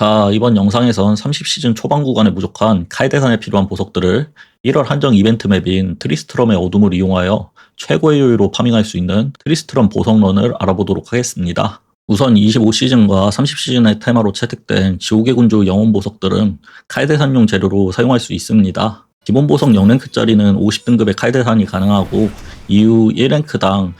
자, 이번 영상에선 30시즌 초반 구간에 부족한 카이데산에 필요한 보석들을 1월 한정 이벤트 맵인 트리스트럼의 어둠을 이용하여 최고의 효율로 파밍할 수 있는 트리스트럼 보석런을 알아보도록 하겠습니다. 우선 25시즌과 30시즌의 테마로 채택된 지옥의 군주 영혼 보석들은 카이데산용 재료로 사용할 수 있습니다. 기본 보석 0랭크짜리는 50등급의 카이데산이 가능하고 이후 1랭크당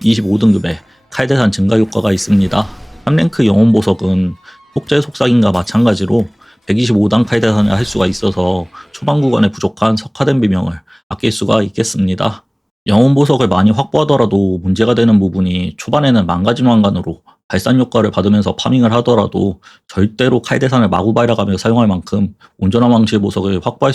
25등급의 카이데산 증가 효과가 있습니다. 3랭크 영혼 보석은 속재 속삭임과 마찬가지로 125단 카이데산을 할 수가 있어서 초반 구간에 부족한 석화된 비명을 아낄 수가 있겠습니다. 영혼 보석을 많이 확보하더라도 문제가 되는 부분이 초반에는 망가진 왕관으로 발산 효과를 받으면서 파밍을 하더라도 절대로 카이데산을 마구 발약하며 사용할 만큼 온전한 왕실 보석을 확보할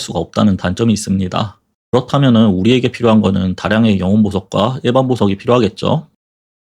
수가 없다는 단점이 있습니다. 그렇다면 우리에게 필요한 것은 다량의 영혼 보석과 일반 보석이 필요하겠죠.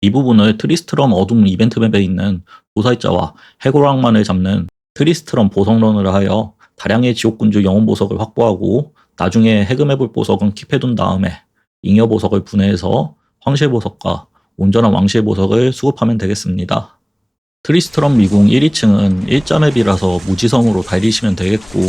이 부분을 트리스트럼 어둠 이벤트 맵에 있는 도살자와 해골왕만을 잡는 트리스트럼 보석런을 하여 다량의 지옥군주 영혼 보석을 확보하고 나중에 해금해볼 보석은 킵해둔 다음에 잉여 보석을 분해해서 황실 보석과 온전한 왕실 보석을 수급하면 되겠습니다. 트리스트럼 미궁 1, 2층은 1자 맵이라서 무지성으로 달리시면 되겠고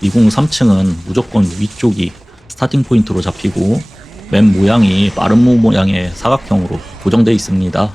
미궁 3층은 무조건 위쪽이 스타팅 포인트로 잡히고 맵 모양이 마름모 모양의 사각형으로 고정되어 있습니다.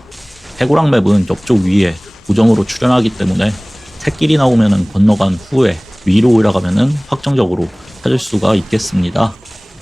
해고랑 맵은 옆쪽 위에 고정으로 출현하기 때문에 새끼리 나오면 건너간 후에 위로 올라가면 확정적으로 찾을 수가 있겠습니다.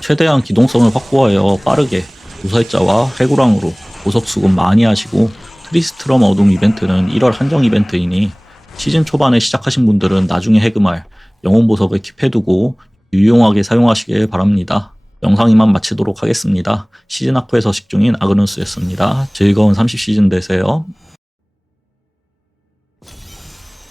최대한 기동성을 확보하여 빠르게 무살자와 해고랑으로 보석 수급 많이 하시고 트리스트럼 어둠 이벤트는 1월 한정 이벤트이니 시즌 초반에 시작하신 분들은 나중에 해금할 영혼 보석을 킵해두고 유용하게 사용하시길 바랍니다. 영상 이만 마치도록 하겠습니다. 시즌 아쿠의 서식 중인 아그누스였습니다. 즐거운 30시즌 되세요.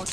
어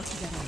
調子じゃない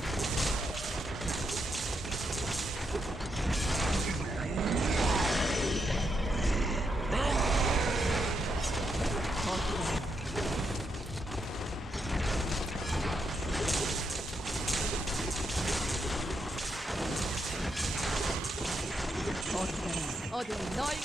おでんない。